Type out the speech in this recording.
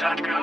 ActionAidRecordings.com.